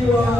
Shiva.